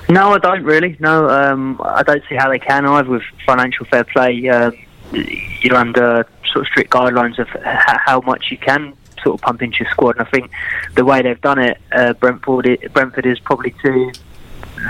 No, I don't really. No, um, I don't see how they can either with financial fair play. Um, you're under sort of strict guidelines of how much you can sort of pump into your squad, and I think the way they've done it, uh, Brentford, it, Brentford is probably to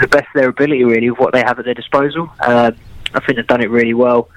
the best of their ability, really, of what they have at their disposal. Um I think they've done it really well.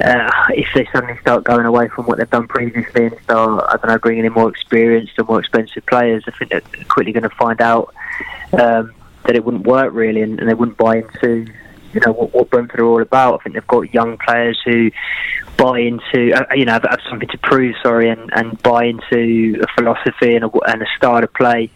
uh, if they suddenly start going away from what they've done previously and start, I don't know, bringing in more experienced and more expensive players, I think they're quickly going to find out um, that it wouldn't work really, and, and they wouldn't buy into you know what, what Brentford are all about. I think they've got young players who buy into uh, you know have, have something to prove, sorry, and, and buy into a philosophy and a, and a style of play.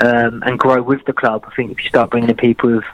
Um, and grow with the club. I think if you start bringing in people with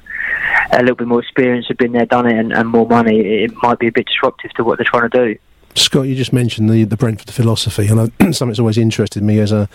a little bit more experience, have been there, done it, and, and more money, it might be a bit disruptive to what they're trying to do. Scott, you just mentioned the, the Brentford philosophy, and something that's always interested me as a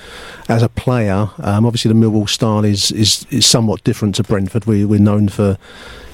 as a player. Um, obviously, the Millwall style is, is, is somewhat different to Brentford. We, we're known for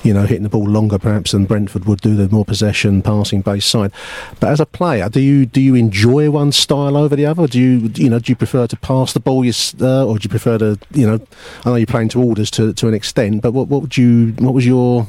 you know, hitting the ball longer perhaps than Brentford would do the more possession, passing based side. But as a player, do you do you enjoy one style over the other? Do you you know do you prefer to pass the ball, uh, or do you prefer to you know? I know you're playing to orders to to an extent, but what what would you what was your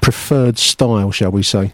preferred style, shall we say?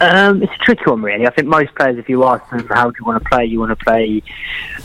Um, it's a tricky one, really. I think most players, if you ask them how do you want to play, you want to play,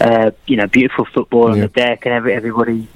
uh, you know, beautiful football on the deck, and every, everybody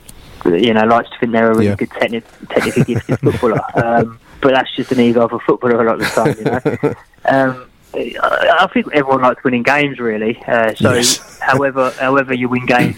you know, likes to think they're a really yeah. good techni- technically gifted footballer. Um, but that's just an ego of a footballer a lot of the time, you know. Um, I think everyone likes winning games, really. Uh, so, yes. however, however you win games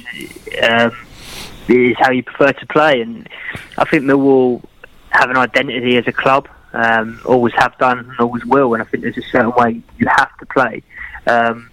um, is how you prefer to play, and I think Millwall have an identity as a club. Um, always have done and always will, and I think there's a certain way you have to play. Um,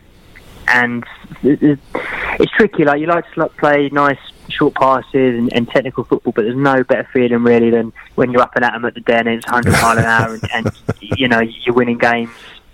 and it's tricky. Like you like to play nice short passes and, and, technical football, but there's no better feeling really than when you're up and at them at the den and it's 100 mile an hour and, and you know you're winning games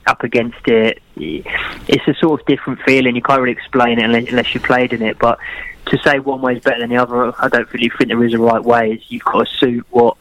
up against it. It's a sort of different feeling. You can't really explain it unless, unless you played in it. But to say one way is better than the other, I don't really think there is a right way. You've got to suit what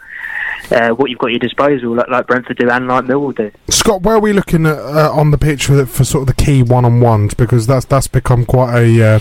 uh, what you've got at your disposal, like, like Brentford do and like Millwall do. Scott, where are we looking at uh, on the pitch for, for sort of the key one on ones? Because that's that's become quite a uh,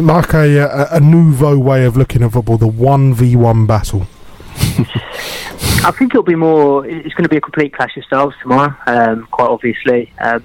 like a, a, a nouveau way of looking at football, the one v one battle. I think it'll be more. It's going to be a complete clash of styles tomorrow. Um, quite obviously, um,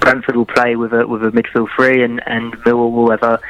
Brentford will play with a with a midfield three, and and Millwall will have a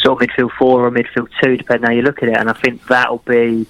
sort of midfield four or midfield two, depending how you look at it. And I think that'll be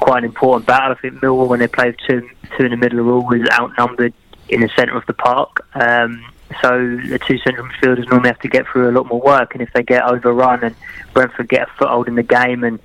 quite an important battle. I think Millwall, when they play two two in the middle, are always outnumbered in the centre of the park. Um, so the two central midfielders normally have to get through a lot more work, and if they get overrun and Brentford get a foothold in the game and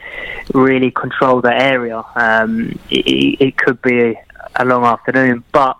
really control that area, um, it, it, could be a long afternoon. But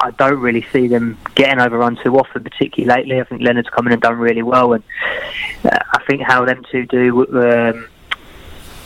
I don't really see them getting overrun too often, particularly lately. I think Leonard's come in and done really well, and uh, I think how them two do. Um,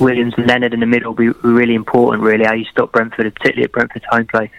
Williams and Leonard in the middle will be really important, really, how you stop Brentford, particularly at Brentford's home place.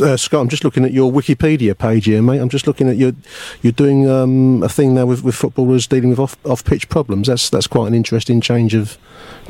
Uh, Scott, I'm just looking at your Wikipedia page here, mate. I'm just looking at your you're doing um, a thing now with, with footballers dealing with off off pitch problems. That's that's quite an interesting change of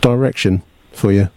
direction for you.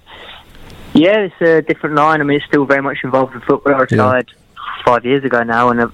Yeah, it's a different line. I mean, it's still very much involved in football. I retired yeah. five years ago now, and uh,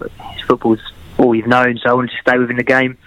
football's all you've known. So I wanted to stay within the game,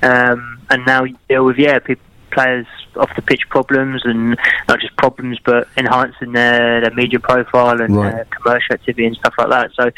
um, and now you deal with yeah people players off the pitch problems and not just problems, but enhancing their, their media profile and right. uh, commercial activity and stuff like that. So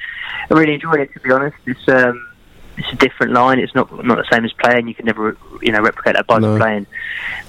I really enjoyed it. To be honest, it's um, it's a different line. It's not not the same as playing. You can never you know replicate that by no. playing.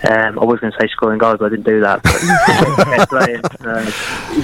Um, I was going to say scoring goals, but I didn't do that. But playing, uh,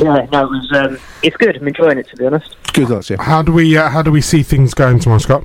yeah, no, it was. Um, it's good. I'm enjoying it. To be honest. Good, that's yeah. How do we uh, how do we see things going tomorrow, Scott?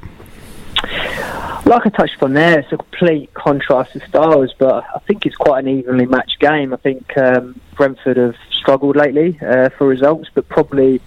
Like I touched on there, it's a complete contrast of styles, but I think it's quite an evenly matched game. I think um, Brentford have struggled lately uh, for results, but probably,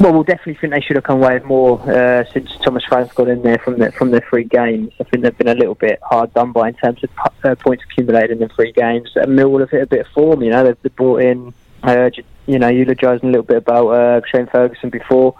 well, we'll definitely think they should have come away with more uh, since Thomas Frank's got in there from the, from their three games. I think they've been a little bit hard done by in terms of uh, points accumulated in the three games. And Millwall have hit a bit of form, you know, they've, they've brought in uh, you know, eulogising a little bit about uh, Shane Ferguson before.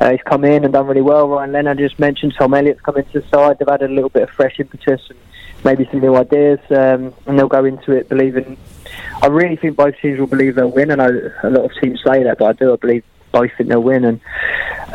Uh, he's come in and done really well. Ryan Leonard just mentioned Tom Elliott's come into the side. They've added a little bit of fresh impetus and maybe some new ideas, um, and they'll go into it believing. I really think both teams will believe they'll win. I know a lot of teams say that, but I do. I believe both think they'll win, and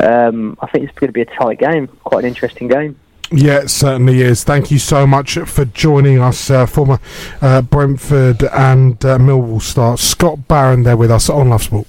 um, I think it's going to be a tight game, quite an interesting game. Yeah, it certainly is. Thank you so much for joining us, uh, former uh, Brentford and uh, Millwall star Scott Barron there with us on Love Sport.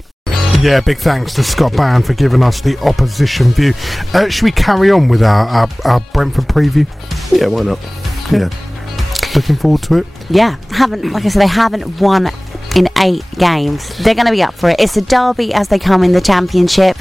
Yeah, big thanks to Scott Barron for giving us the opposition view. Uh, should we carry on with our, our, our Brentford preview? Yeah, why not? Yeah. Looking forward to it. Yeah, haven't like I said, they haven't won in eight games. They're going to be up for it. It's a derby as they come in the championship.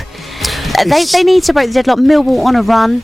Uh, They, they need to break the deadlock. Millwall on a run.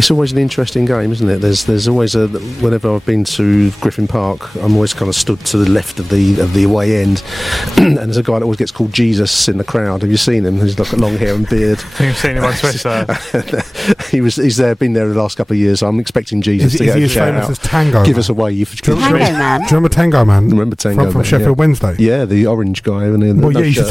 It's always an interesting game, isn't it? There's there's always a whenever I've been to Griffin Park, I'm always kind of stood to the left of the of the away end, and there's a guy that always gets called Jesus in the crowd. Have you seen him? He's got long hair and beard. I think I've seen him on Twitter. he was he's there been there the last couple of years. So I'm expecting Jesus Is, to is get he a as famous out. as Tango? Give Man? us a wave. Do you remember, Tango Man. Do you remember Tango Man? Remember Tango from, from Man, Sheffield yeah. Wednesday. Yeah, the orange guy. And the, Well, no yeah, he used to shirt.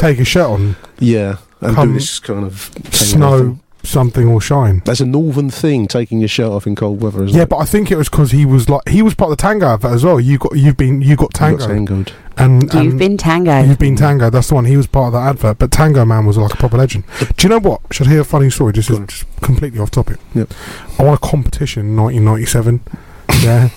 take his shirt on. Yeah, and Come do this kind of Snow everything. Something will shine. That's a northern thing, taking your shirt off in cold weather. Isn't Yeah, it? but I think it was because he was like he was part of the Tango advert as well. You got you've been you got Tango tangoed. and, You've been Tango. You've been Tango. That's the one. He was part of that advert. But Tango Man was like a proper legend. Do you know what? Should I hear a funny story? This Go is on. just completely off topic. Yep. I won a competition in 1997. yeah.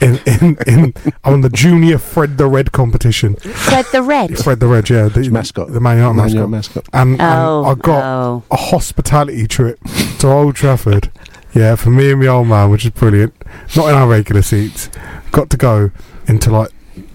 In, in, in, I won the junior Fred the Red competition. Fred the Red. Fred the Red, yeah. The mascot. The Man United Man mascot. United mascot. And, and Oh, I got oh. a hospitality trip to Old Trafford. Yeah, for me and my old man, which is brilliant. Not in our regular seats. Got to go into like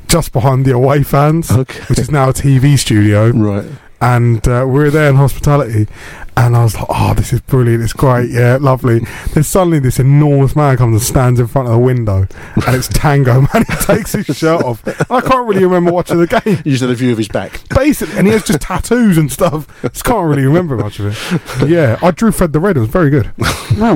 just behind the away fans, Okay. which is now a TV studio. Right. And uh, we were there in hospitality, and I was like, "Oh, this is brilliant! It's great, yeah, lovely." then suddenly, this enormous man comes and stands in front of the window, and it's Tango Man. He takes his shirt off. I can't really remember watching the game You just had a view of his back. basically, and he has just tattoos and stuff. Just can't really remember much of it. But yeah, I drew Fred the Red. It was very good. Well,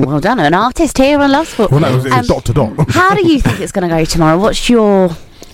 well done. An artist here and loves football. Well, no, it was, it was Um, dot to dot. How do you think it's going to go tomorrow? What's your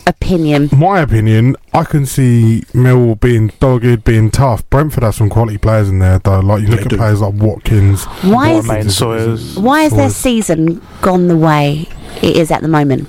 opinion? My opinion, I can see Mill being dogged, being tough. Brentford has some quality players in there, though. Like you look They at do. players like Watkins. Why is, Main Sawyers. why is their season gone the way it is at the moment?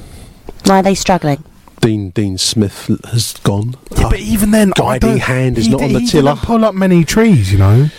Why are they struggling? Dean Dean Smith has gone. Yeah, but even then, Guiding hand is not di- on the tiller. didn't pull up many trees, you know.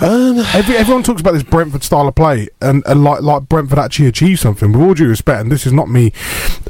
Um, Every, everyone talks about this Brentford style of play, and, and like like Brentford actually achieved something. With all due respect, and this is not me,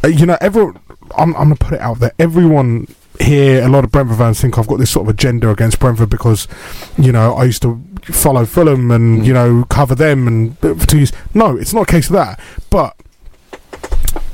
uh, you know, everyone. I'm, I'm gonna put it out there. Everyone here, a lot of Brentford fans think I've got this sort of agenda against Brentford because, you know, I used to follow Fulham and you know cover them and uh, for two years. No, it's not a case of that. But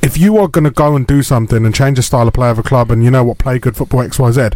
if you are going to go and do something and change the style of play of a club and you know what play good football X Y Z,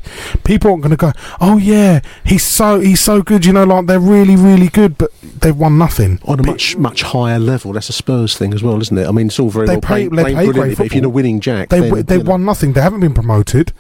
people aren't going to go, oh yeah, he's so he's so good. You know, like they're really really good, but they've won nothing. on a much much higher level. That's a Spurs thing as well, isn't it? I mean, it's all very They well play- they playing play great if you're a winning jack, They then, w- they you know, won nothing. They haven't been promoted.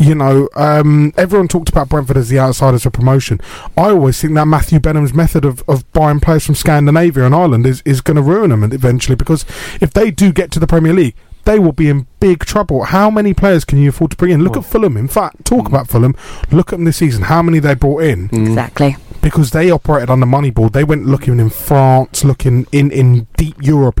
You know, um, everyone talked about Brentford as the outsiders for promotion. I always think that Matthew Benham's method of, of buying players from Scandinavia and Ireland is, is going to ruin them eventually because if they do get to the Premier League, they will be in big trouble. How many players can you afford to bring in? Look Well- at Fulham. In fact, talk about Fulham. Look at them this season. How many they brought in? Exactly. Because they operated on the Moneyball. They went looking in France, looking in, in deep Europe,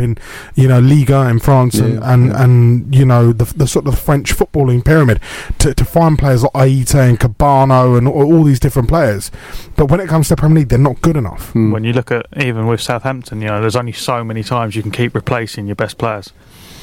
in you know Liga in France, and, Yeah, and, yeah. and you know the, the sort of French footballing pyramid to, to find players like Aite and Cabano and all, all these different players. But when it comes to Premier League, they're not good enough. Mm. When you look at even with Southampton, you know, there's only so many times you can keep replacing your best players.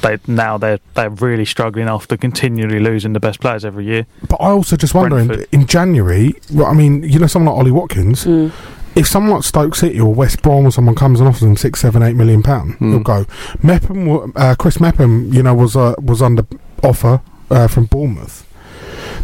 They now they're they're really struggling after continually losing the best players every year. But I also just wondering Brentford. in January. Well, I mean, you know, someone like Ollie Watkins. Mm. If someone like Stoke City or West Brom or someone comes and offers them six, seven, eight million pound, Hmm. he'll go. Mepham, uh, Chris Mepham, you know, was uh, was under offer uh, from Bournemouth.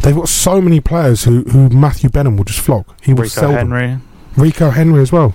They've got so many players who, who Matthew Benham will just flog. He will Rico sell them. Henry. Rico Henry as well.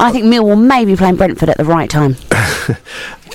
I think Millwall may be playing Brentford at the right time.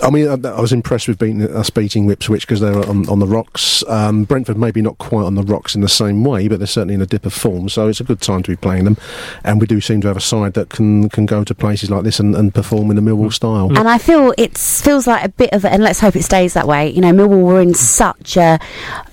I mean, I, I was impressed with beating us beating Ipswich because they were on, on the rocks. Um, Brentford maybe not quite on the rocks in the same way, but they're certainly in a dip of form. So it's a good time to be playing them, and we do seem to have a side that can can go to places like this and, and perform in the Millwall style. And I feel it feels like a bit of, a, and let's hope it stays that way. You know, Millwall were in such a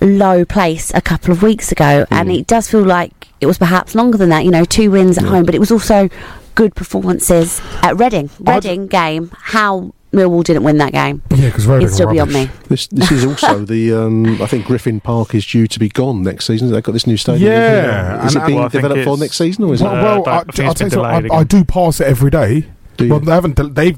low place a couple of weeks ago, and Mm. it does feel like it was perhaps longer than that. You know, two wins at Yeah. home, but it was also good performances at Reading. I'd- Reading game, how Millwall didn't win that game Yeah, because Reading is still were beyond rubbish. me. This this is also the um, I think Griffin Park is due to be gone next season. They've got this new stadium. Yeah, is and- it being well, I developed for next season or is Well, it? Uh, well I I, don't I'll tell you something, I, I do pass it every day. Do you? Well, they haven't. Del- they've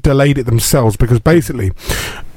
delayed it themselves because basically,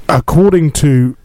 according to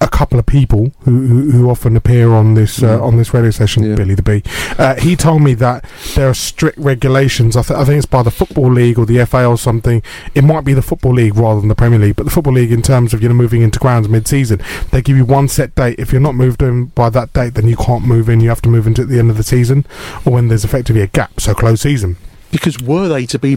a couple of people who, who, who often appear on this uh, on this radio station, Billy the Bee. Uh, he told me that there are strict regulations. I, th- I think it's by the football league or the FA or something. It might be the football league rather than the Premier League, but the football league in terms of you know moving into grounds mid-season, they give you one set date. If you're not moved in by that date, then you can't move in. You have to move into at the end of the season, or when there's effectively a gap, so close season. Because were they to be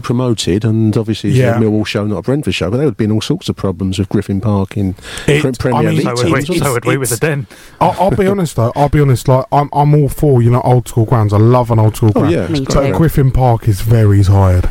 promoted, and obviously it's Yeah. a Millwall show, not a Brentford show, but there would have been all sorts of problems with Griffin Park in It- pre- Premier I mean, League So would teams. we, so it? would we with the den. I'll, I'll be honest though. I'll be honest. Like I'm, I'm all for you know old school grounds. I love an old school Oh, ground. yeah, Me But great. too. Griffin Park is very tired.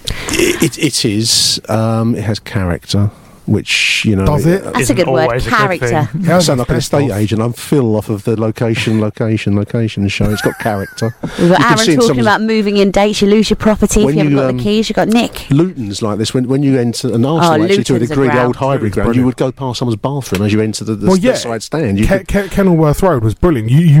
It, it, it is. Um, it has character, which you know. Does it? That's a good word. always a good Character. thing. I sound like an estate agent. I'm Phil off of the location, location, location show. It's got character. We've got Aaron talking someone's- about moving in dates. You lose your property When if you haven't got um, the keys. You've got Nick. Luton's like this. When when you enter an Arsenal, actually to a degree, the ground. old Highbury Luton's ground, you would go past someone's bathroom as you enter the, the, Well, yeah. the yeah. side stand. You Ke- could- Ke- Kenilworth Road was brilliant. You you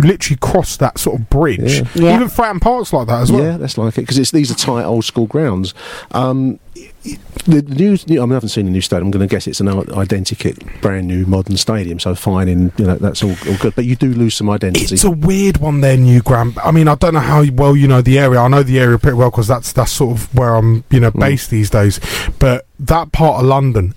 literally crossed that sort of bridge. Yeah. Yeah. Even Fratton Park's like that as well. Yeah, that's like it because it's these are tight old school grounds. Um, the new, new, I, mean, I haven't seen the new stadium. I'm going to guess it's an identical, brand new, modern stadium. So fine, in you know that's all, all good. But you do lose some identity. It's a weird one there, New Graham. I mean, I don't know how well you know the area. I know the area pretty well because that's that's sort of where I'm, you know, mm. based these days. But that part of London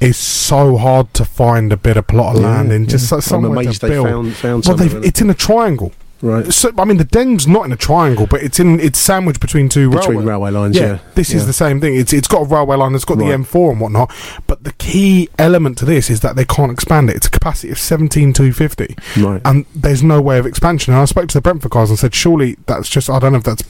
is so hard to find a bit of plot of Yeah, land in. yeah. Just I'm somewhere to they build. found- found well, somewhere they've- in it. it's in a triangle. Right So, I mean, the den's not in a triangle, but it's in it's sandwiched between two between railway. railway lines. Yeah, this yeah. is the same thing. It's it's got a railway line. It's got Right. the M4 and whatnot. But the key element to this is that they can't expand it. It's a capacity of seventeen two fifty, right. and there's no way of expansion. And I spoke to the Brentford guys and said, surely that's just I don't know if that's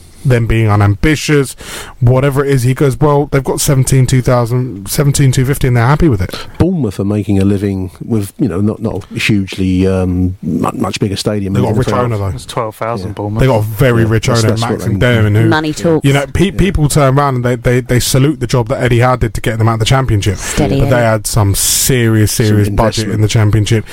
them being unambitious, whatever it is. He goes, well, they've got 17 2000, 17 250 and they're happy with it. Bournemouth are making a living with you know not not a hugely um, much, much bigger stadium. They got a than rich the- owner though. It's 12,000 Yeah. Bournemouth. They got a very Yeah, rich that's- owner, that's Maxim Demin, who Money talks. You know, pe- people turn around and they, they, they salute the job that Eddie Howe did to get them out of the championship. Steady but they had some serious, serious Some budget in the championship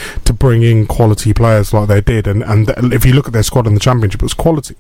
to bring in quality players like they did. And, and th- if you look at their squad in the championship, it was quality.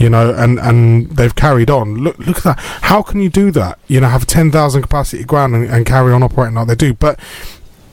You know, and, and they've carried on. Look look at that. How can you do that? You know, have a 10,000 capacity ground and, and carry on operating like they do. But,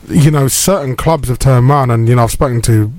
you know, certain clubs have turned around and, you know, I've spoken to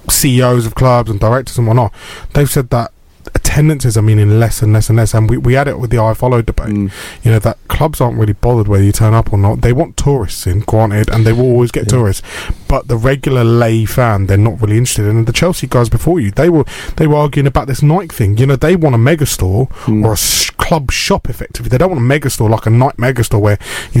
CEOs of clubs and directors and whatnot. They've said that attendances are meaning less and less and less. And we, we had it with the iFollow debate. Mm. You know that clubs aren't really bothered whether you turn up or not. They want tourists in, granted, and they will always get Yeah. tourists. But the regular lay fan, they're not really interested in. And the Chelsea guys before you, they were they were arguing about this Nike thing. You know, they want a mega store Mm. or a s- club shop, effectively. They don't want a mega store like a Nike mega store where you're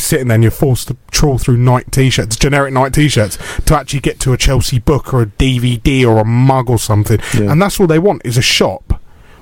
sitting there and you're forced to trawl through Nike t-shirts, generic Nike t-shirts, to actually get to a Chelsea book or a DVD or a mug or something. Yeah. And that's all they want is a shop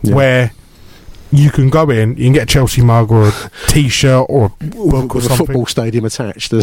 Yeah. where you can go in, you can get a Chelsea mug or a T-shirt or a book or with a football stadium attached.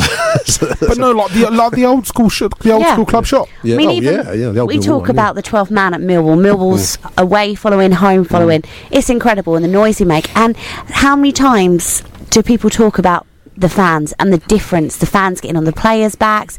But no, like the like the old school sh- the old Yeah. school club shop. yeah. I mean, oh, even yeah, yeah. the old we Millwall talk one, yeah. about the 12th man at Millwall. Millwall's mm. away following, home mm. following. It's incredible and the noise they make. And how many times do people talk about the fans and the difference the fans getting on the players' backs?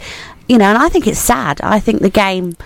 You know, and I think it's sad. I think the game,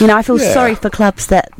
you know, I feel Yeah. sorry for clubs that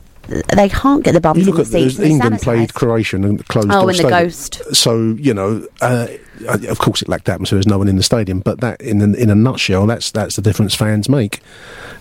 they can't get the bums You look at the, England played. Croatia and closed Oh, door in the. Ghost. So you know, uh, of course, it lacked atmosphere. There's no one in the stadium. But that, in a, in a nutshell, that's that's the difference fans make.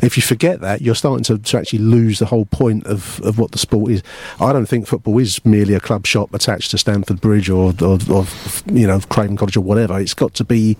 If you forget that, you're starting to, to actually lose the whole point of, of what the sport is. I don't think football is merely a club shop attached to Stamford Bridge or, or, or you know Craven Cottage or whatever. It's got to be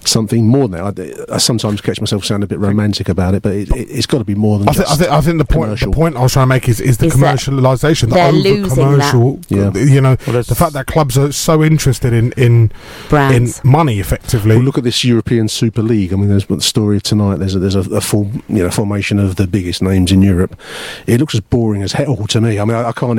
something more than that. I, I sometimes catch myself sounding a bit romantic about it, but it, it, it's got to be more than I, think just. I think I think the point the point I was trying to make is, is the Is that commercialisation, the they're over commercial. Yeah. You know, Well, the fact that clubs are so interested in in Brands. in money, effectively. Well, look at this European Super League. I mean, there's the story of tonight. There's a, there's a, a full you know formation of the biggest names in Europe. It looks as boring as hell to me. I mean, I, I can't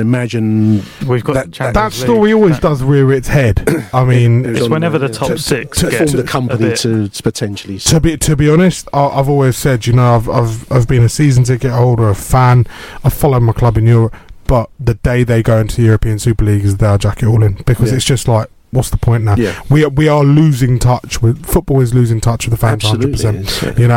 imagine. We've got that- Champions that story always does rear its head. I mean, It was It's whenever the uh, top to- six to- get form the company to, to potentially. to be to be honest, I, I've always said, you know, I've I've I've been a season ticket holder, a fan. I follow my club in Europe, but the day they go into the European Super League is they'll jack it all in because Yeah. it's just like, what's the point now? Yeah. We are, we are losing touch with football is losing touch with the fans, Absolutely, percent. it's, uh, You know,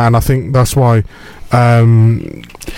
and I think that's why um,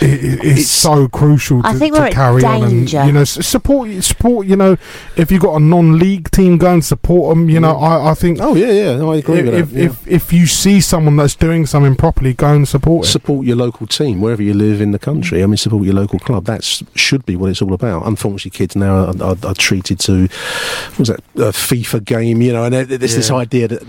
it, it- it's, so crucial to, I think to we're at carry on and you know support support you know if you've got a non-league team go and support them you know I, I think Oh yeah, yeah, no, I agree if, with if, that. yeah. if if you see someone that's doing something properly go and support it support your local team wherever you live in the country. I mean, support your local club. That should be what it's all about. Unfortunately, kids now are, are, are treated to what was that a FIFA game, you know, and there- there's this idea that,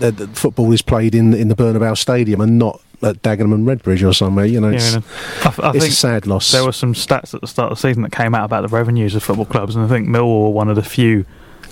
that, that football is played in in the Bernabeu Stadium and not at Dagenham and Redbridge or somewhere. You know, it's, Yeah, and I, I it's think a sad loss. there were some stats at the start of the season that came out about the revenues of football clubs, and I think Millwall were one of the few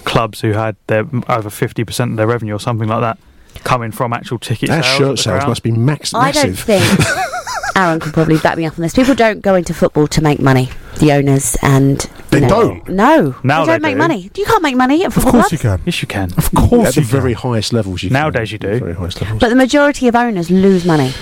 clubs who had their over fifty percent of their revenue or something like that coming from actual ticket Our sales. at shirt sales ground. must be max- I don't think Aaron could probably back me up on this. People don't go into football to make money. The owners and They you know- don't? No, Now they don't they make do. money. You can't make money at of course clubs. you can Yes, you can. of course, at the you very highest levels. You Nowadays can. you do. Very highest levels. But the majority of owners lose money.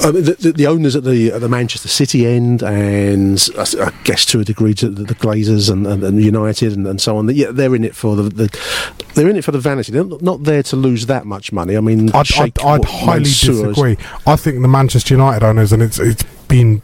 Uh, the, the, the owners at the at the Manchester City end, and I, I guess to a degree to the, the Glazers and, and, and United and, and so on. Yeah, they're in it for the, the they're in it for the vanity. They're not, not there to lose that much money. I mean, I'd, I'd, I'd highly Mansour's- disagree. I think the Manchester United owners, and it's it's been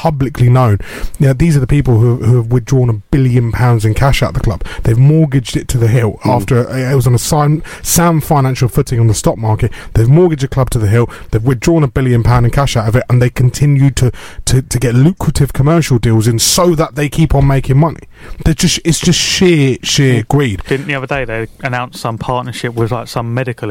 publicly known, yeah, these are the people who, who have withdrawn a billion pounds in cash out of the club. They've mortgaged it to the hill Hmm. after uh, it was on a sound, sound financial footing on the stock market. They've mortgaged a club to the hill. They've withdrawn a billion pound in cash out of it, and they continue to, to, to get lucrative commercial deals in so that they keep on making money. They're just it's just sheer sheer greed. Didn't the other day they announced some partnership with like some medical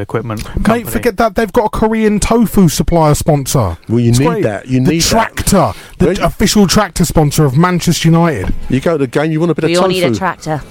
equipment company? Mate, forget that. They've got a Korean tofu supplier sponsor. Well, you It's need great. that. You the need that. tractor, the Where- official tractor sponsor of Manchester United. You go to the game, you want a bit We of all need a tractor.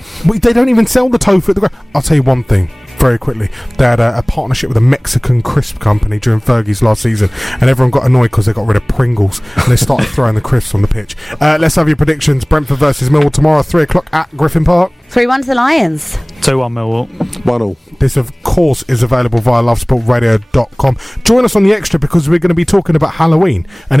We, they don't even sell the tofu at the ground. I'll tell you one thing very quickly. They had a, a partnership with a Mexican crisp company during Fergie's last season, and everyone got annoyed because they got rid of Pringles and they started throwing the crisps on the pitch. Uh, let's have your predictions. Brentford versus Millwall tomorrow, three o'clock at Griffin Park. 3 1 to the Lions. Two one Millwall. One all. This, of course, is available via lovesportradio.com. Join us on the extra because we're going to be talking about Halloween and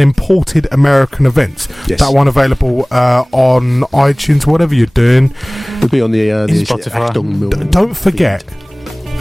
imported American events. Yes. That one available uh, on iTunes, whatever you're doing. We'll be on the, uh, the Spotify. Achtung D- don't forget,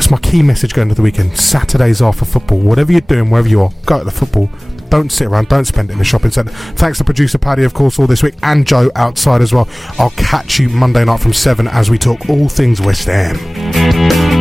it's my key message going to the weekend. Saturdays are for football. Whatever you're doing, wherever you are, go to the football. Don't sit around. Don't spend it in the shopping centre. Thanks to producer Paddy, of course, all this week, and Joe outside as well. I'll catch you Monday night from 7 as we talk all things West Ham.